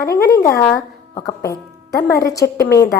అనగనగా ఒక పెద్ద మర్రి చెట్టు మీద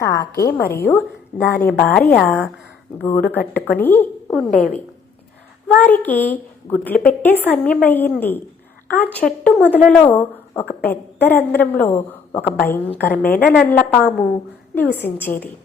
కాకి మరియు దాని భార్య గూడు కట్టుకొని ఉండేవి. వారికి గుడ్లు పెట్టే సమయం అయ్యింది ఆ చెట్టు మొదలలో ఒక పెద్ద రంధ్రంలో ఒక భయంకరమైన నల్లపాము నివసించేది.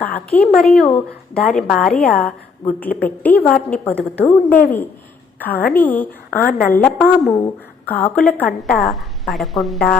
కాకి మరియు దాని భార్య గుడ్లు పెట్టి వాటిని పొదుగుతూ ఉండేవి. కానీ ఆ నల్లపాము కాకుల కంట పడకుండా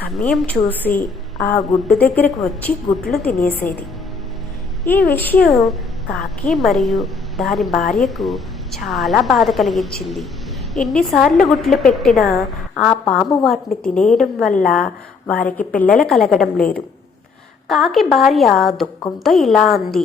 సమయం చూసి ఆ గుడ్డు దగ్గరికి వచ్చి గుడ్లు తినేసేది. ఈ విషయం కాకి మరియు దాని భార్యకు చాలా బాధ కలిగించింది. ఎన్నిసార్లు గుడ్లు పెట్టినా ఆ పాము వాటిని తినేయడం వల్ల వారికి పిల్లలు కలగడం లేదు. కాకి భార్య దుఃఖంతో ఇలా అంది.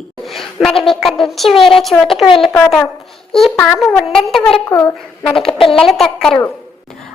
మనం ఇక్కడి నుంచి వేరే చోటుకు వెళ్ళిపోదాం. ఈ పాము ఉన్నంత వరకు మనకి పిల్లలు దక్కరు.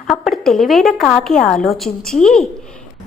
అప్పుడు తెలివైన కాకి ఆలోచించి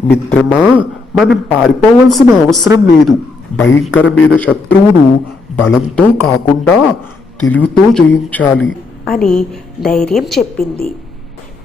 మిత్రమా మనం పారిపోవలసిన అవసరం లేదు. భయంకరమైన శత్రువును బలంతో కాకుండా తెలివితో జయించాలి. అని ధైర్యం చెప్పింది.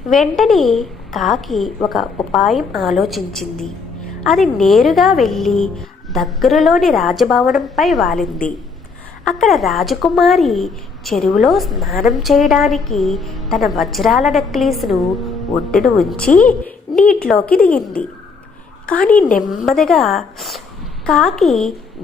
వెంటనే కాకి ఒక ఉపాయం ఆలోచించింది. అది నేరుగా వెళ్ళి దగ్గరలోని రాజభవనంపై వాలింది. అక్కడ రాజకుమారి చెరువులో స్నానం చేయడానికి తన వజ్రాల నెక్లెస్ను ఒడ్డున ఉంచి నీటిలోకి దిగింది. కానీ నెమ్మదిగా కాకి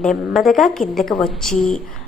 నెమ్మదిగా కిందకి వచ్చి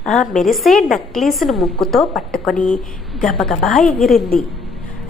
ఆ మెరిసే నక్లీసును ముక్కుతో పట్టుకొని గబగబా ఎగిరింది.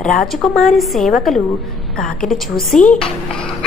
రాజకుమారి సేవకులు కాకిని చూసి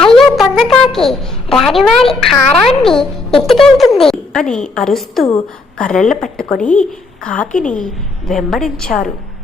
అయ్యో దొంగ కాకి రాణివారి హారాన్ని ఎత్తుకెళ్తుంది. అని అరుస్తూ కర్రలు పట్టుకొని కాకిని వెంబడించారు.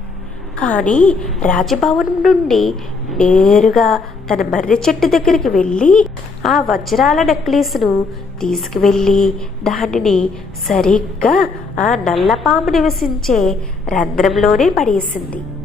కానీ రాజభవనం నుండి నేరుగా తన మర్రి చెట్టు దగ్గరికి వెళ్ళి ఆ వజ్రాల నెక్లెస్ను తీసుకువెళ్ళి దానిని సరిగ్గా ఆ నల్లపాము నివసించే రంధ్రంలోనే పడేసింది.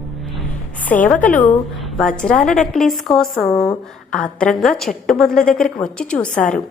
సేవకులు వజ్రాల నెక్లెస్ కోసం ఆత్రంగా చెట్టు మొదల దగ్గరికి వచ్చి చూశారు.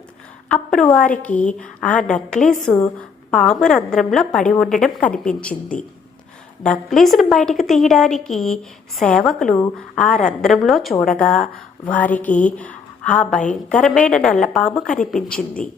అప్పుడు వారికి ఆ నక్లీసు పాము రంధ్రంలో పడి ఉండడం కనిపించింది. నక్లీసును బయటికి తీయడానికి సేవకులు ఆ రంధ్రంలో చూడగా వారికి ఆ భయంకరమైన నల్లపాము కనిపించింది.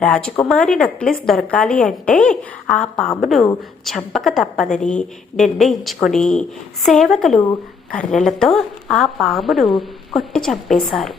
రాజకుమారి నక్లెస్ దొరకాలి అంటే ఆ పామును చంపక తప్పదని నిర్ణయించుకొని సేవకులు కర్రెలతో ఆ పామును కొట్టి చంపేశారు.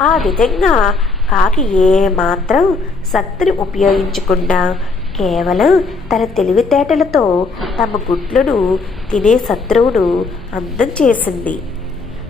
ఆ విధంగా కాకి ఏమాత్రం శక్తిని ఉపయోగించకుండా కేవలం తన తెలివితేటలతో తమ గుడ్లను తినే శత్రువును అందం చేసింది.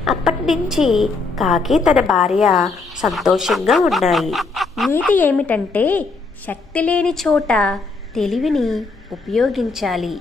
అప్పటి నుంచి కాకి తన భార్య సంతోషంగా ఉన్నాయి. నీతి ఏమిటంటే శక్తి లేని చోట తెలివిని ఉపయోగించాలి.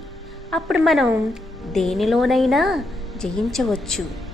అప్పుడు మనం దేనిలోనైనా జయించవచ్చు.